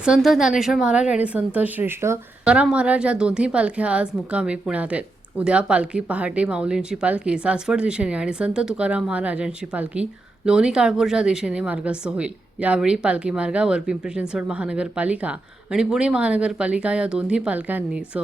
संत ज्ञानेश्वर महाराज आणि संत श्रेष्ठ तुकाराम महाराज या दोन्ही पालख्या आज मुक्कामी पुण्यात आहेत. उद्या पालखी पहाटे माऊलींची पालखी सासवड दिशेने आणि संत तुकाराम महाराजांची पालखी लोणी काळपूरच्या दिशेने मार्गस्थ होईल. यावेळी पालखी मार्गावर पिंपरी चिंचवड महानगरपालिका आणि पुणे महानगरपालिका या दोन्ही पालख्यांनी स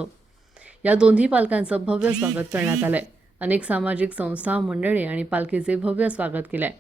या दोन्ही पालकांचं भव्य स्वागत करण्यात आलंय. अनेक सामाजिक संस्था मंडळे आणि पालखीचे भव्य स्वागत केलंय.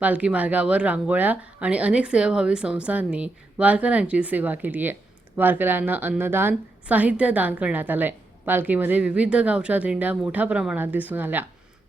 पालखी मार्गावर रांगोळ्या आणि अनेक सेवाभावी संस्थांनी वारकऱ्यांची सेवा केली आहे. वारकऱ्यांना अन्नदान साहित्य दान करण्यात आलं आहे पालखीमध्ये विविध गावच्या दिंड्या मोठ्या प्रमाणात दिसून आल्या.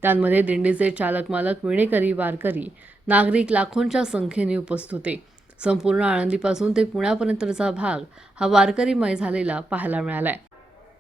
त्यांमध्ये दिंडीचे चालक मालक विणेकरी वारकरी नागरिक लाखोंच्या संख्येने उपस्थित होते. संपूर्ण आळंदीपासून ते पुण्यापर्यंतचा भाग हा वारकरीमय झालेला पाहायला मिळाला आहे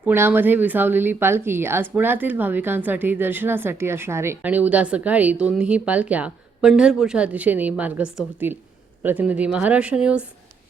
पुण्यामध्ये विसावलेली पालखी आज पुण्यातील भाविकांसाठी दर्शनासाठी असणार आहे आणि उद्या सकाळी दोन्ही पालख्या पंढरपूरच्या दिशेने मार्गस्थ होतील. प्रतिनिधी महाराष्ट्र न्यूज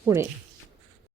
पुणे.